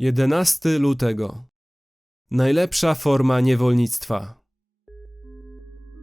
11 lutego. Najlepsza forma niewolnictwa.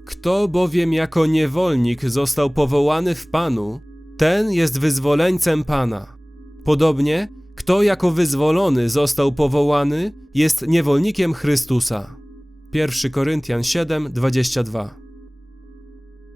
Kto bowiem jako niewolnik został powołany w Panu, ten jest wyzwoleńcem Pana. Podobnie, kto jako wyzwolony został powołany, jest niewolnikiem Chrystusa. 1 Koryntian 7, 22.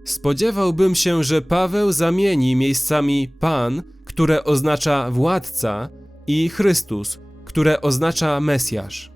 Spodziewałbym się, że Paweł zamieni miejscami Pan, które oznacza władca, i Chrystus, które oznacza Mesjasz.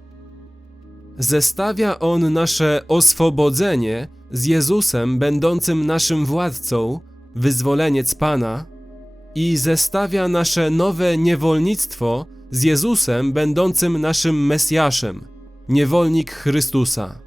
Zestawia on nasze oswobodzenie z Jezusem, będącym naszym władcą, wyzwoleniec Pana, i zestawia nasze nowe niewolnictwo z Jezusem, będącym naszym Mesjaszem, niewolnik Chrystusa.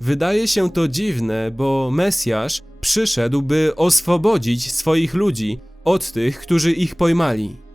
Wydaje się to dziwne, bo Mesjasz przyszedł, by oswobodzić swoich ludzi od tych, którzy ich pojmali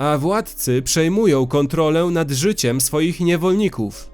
a władcy przejmują kontrolę nad życiem swoich niewolników.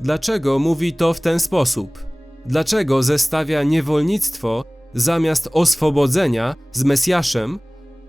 Dlaczego mówi to w ten sposób? Dlaczego zestawia niewolnictwo zamiast oswobodzenia z Mesjaszem,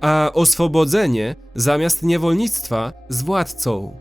a oswobodzenie zamiast niewolnictwa z władcą?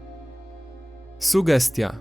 Sugestia.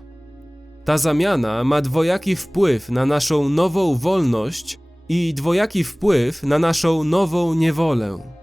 Ta zamiana ma dwojaki wpływ na naszą nową wolność i dwojaki wpływ na naszą nową niewolę.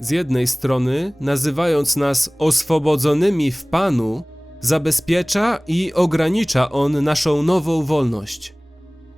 Z jednej strony, nazywając nas oswobodzonymi w Panu, zabezpiecza i ogranicza On naszą nową wolność.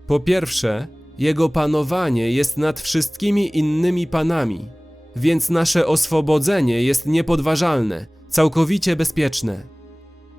Po pierwsze, Jego panowanie jest nad wszystkimi innymi panami, więc nasze oswobodzenie jest niepodważalne, całkowicie bezpieczne.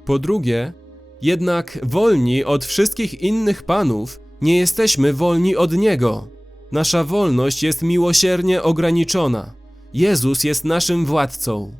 Po drugie, jednak wolni od wszystkich innych panów, nie jesteśmy wolni od Niego. Nasza wolność jest miłosiernie ograniczona. Jezus jest naszym władcą.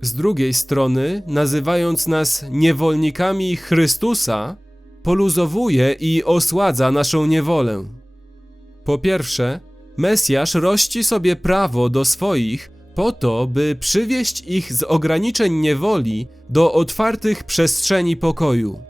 Z drugiej strony, nazywając nas niewolnikami Chrystusa, poluzowuje i osładza naszą niewolę. Po pierwsze, Mesjasz rości sobie prawo do swoich po to, by przywieść ich z ograniczeń niewoli do otwartych przestrzeni pokoju.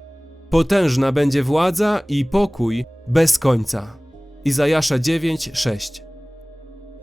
Potężna będzie władza i pokój bez końca. Izajasza 9:6.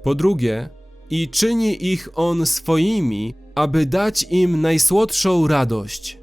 Po drugie, i czyni ich on swoimi, aby dać im najsłodszą radość.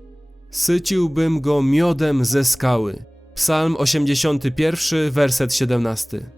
Syciłbym go miodem ze skały. Psalm 81, werset 17.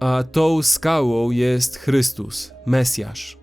A tą skałą jest Chrystus, Mesjasz.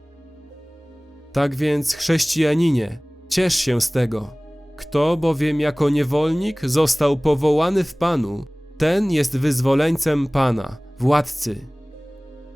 Tak więc, chrześcijaninie, ciesz się z tego. Kto bowiem jako niewolnik został powołany w Panu, ten jest wyzwoleńcem Pana, władcy.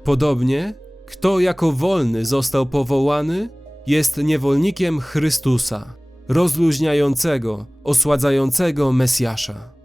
Podobnie kto jako wolny został powołany, jest niewolnikiem Chrystusa, rozluźniającego, osładzającego Mesjasza.